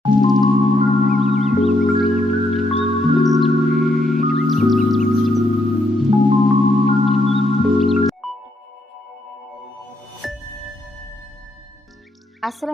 আসসালামু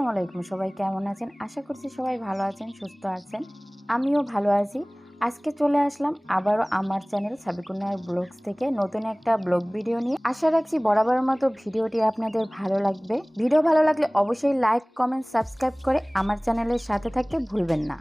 আলাইকুম, সবাই কেমন আছেন? আশা করছি সবাই ভালো আছেন, সুস্থ আছেন। আমিও ভালো আছি। আজকে চলে আসলাম আবারও আমার চ্যানেল সাবিকুন্নার ব্লগস থেকে। নতুন একটা ব্লগ ভিডিও নিয়ে। আশা রাখছি বরাবর মতো ভিডিওটি আপনাদের ভালো লাগবে। ভিডিও ভালো লাগলে অবশ্যই লাইক, কমেন্ট, সাবস্ক্রাইব করে আমার চ্যানেলের সাথে থাকতে ভুলবেন না।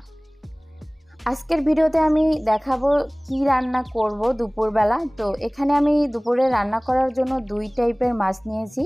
আজকের ভিডিওতে আমি দেখাবো কি রান্না করব দুপুরবেলা। তো এখানে আমি দুপুরে রান্না করার জন্য দুই টাইপের মাছ নিয়েছি,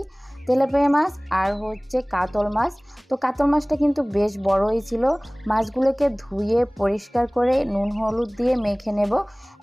তেলাপিয়া মাছ আর হচ্ছে কাতল মাছ। তো কাতল মাছটা কিন্তু বেশ বড়ই ছিল। মাছগুলোকে ধুয়ে পরিষ্কার করে নুন হলুদ দিয়ে মেখে নেব।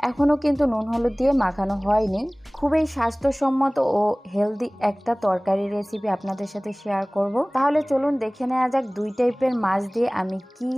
এখনও কিন্তু নুন হলুদ দিয়ে মাখানো হয়নি। খুবই স্বাস্থ্যসম্মত ও হেলদি একটা তরকারি রেসিপি আপনাদের সাথে শেয়ার করব। তাহলে চলুন দেখে নেওয়া যাক দুই টাইপের মাছ দিয়ে আমি কি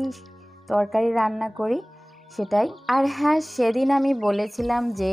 তরকারি রান্না করি সেটাই। আর হ্যাঁ সেদিন আমি বলেছিলাম যে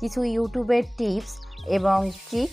কিছু ইউটিউবের টিপস এবং ট্রিক।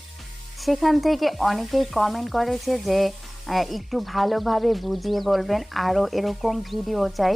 সেখান থেকে অনেকেই কমেন্ট করেছে যে একটু ভালোভাবে বুঝিয়ে বলবেন, আরও এরকম ভিডিও চাই।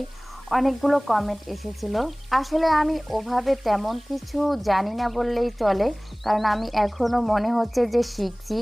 অনেকগুলো কমেন্ট এসেছিল। আসলে আমি ওভাবে তেমন কিছু জানি না বললেই চলে, কারণ আমি এখনও মনে হচ্ছে যে শিখছি।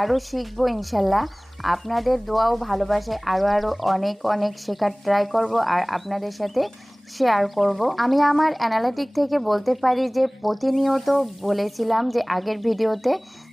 আরও শিখব ইনশাল্লাহ। আপনাদের দোয়াও ভালোবাসে আরও আরও অনেক অনেক শেখার ট্রাই করব আর আপনাদের সাথে শেয়ার করব। আমি আমার অ্যানালিটিক থেকে বলতে পারি যে, প্রতিনিয়ত বলেছিলাম যে, আগের ভিডিওতে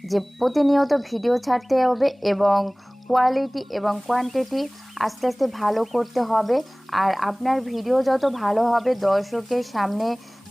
যে, প্রতিনিয়ত ভিডিও ছাড়তে হবে এবং কোয়ালিটি এবং কোয়ান্টিটি আস্তে আস্তে ভালো করতে হবে। আর আপনার ভিডিও যত ভালো হবে, দর্শকের সামনে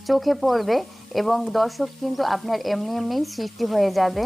চোখে পড়বে এবং দর্শক কিন্তু আপনার এমনি এমনিই সৃষ্টি হয়ে যাবে।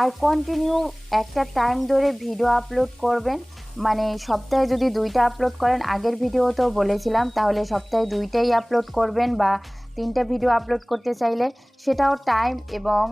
আর কন্টিনিউ একটা টাইম ধরে ভিডিও আপলোড করবেন। মানে সপ্তাহে যদি দুইটা আপলোড করেন, আগের ভিডিওতেও বলেছিলাম, তাহলে সপ্তাহে দুইটাই আপলোড করবেন বা তিনটা ভিডিও আপলোড করতে চাইলে সেটাও টাইম এবং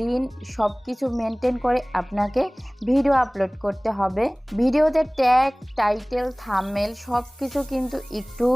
দিন সব কিছু মেনটেন করে আপনাকে ভিডিও আপলোড করতে হবে। ভিডিওতে ট্যাগ টাইটেল থামমেল সব কিছু কিন্তু একটু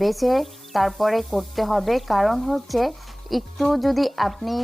বেছে তারপরে করতে হবে। কারণ হচ্ছে একটু যদি আপনি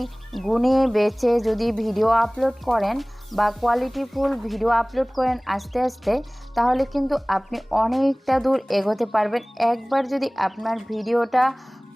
গুনে বেছে যদি ভিডিও আপলোড করেন বা কোয়ালিটিফুল ভিডিও আপলোড করেন আস্তে আস্তে, তাহলে কিন্তু আপনি অনেকটা দূর এগোতে পারবেন। একবার যদি আপনার ভিডিওটা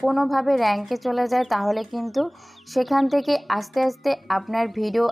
কোনোভাবে র্যাঙ্কে চলে যায়, তাহলে কিন্তু সেখান থেকে আস্তে আস্তে আপনার ভিডিও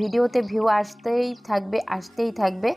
ভিডিওতে ভিউ আসতেই থাকবে আসতেই থাকবে।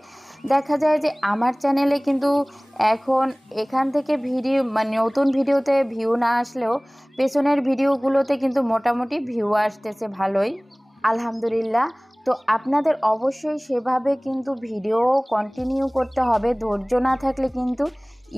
দেখা যায় যে আমার চ্যানেলে কিন্তু এখন এখান থেকে ভিডিও মানে নতুন ভিডিওতে ভিউ না আসলেও পেছনের ভিডিওগুলোতে কিন্তু মোটামুটি ভিউ আসতেছে ভালোই, আলহামদুলিল্লাহ। তো আপনাদের অবশ্যই সেভাবে কিন্তু ভিডিও কন্টিনিউ করতে হবে, ধৈর্য না থাকলে কিন্তু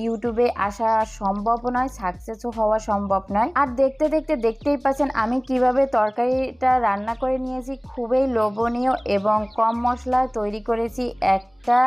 ইউটিউবে আসা সম্ভব নয় সাকসেসও হওয়া সম্ভব নয়। আর দেখতে দেখতে দেখতেই পাচ্ছেন আমি কীভাবে তরকারিটা রান্না করে নিয়েছি, খুবই লোভনীয় এবং কম মশলায় তৈরি করেছি একটা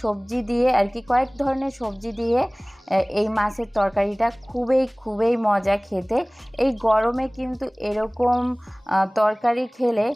সবজি দিয়ে, আর কি কয়েক ধরনের সবজি দিয়ে এই মাছের তরকারিটা। খুবই খুবই মজা খেতে। এই গরমে কিন্তু এরকম তরকারি খেলে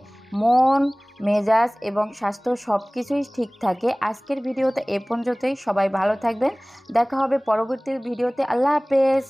মন মেজাজ এবং স্বাস্থ্য সব কিছুই ঠিক থাকে। আজকের ভিডিওতে এ পর্যন্তই। সবাই ভালো থাকবেন। দেখা হবে পরবর্তী ভিডিওতে। আল্লাহ হাফেজ।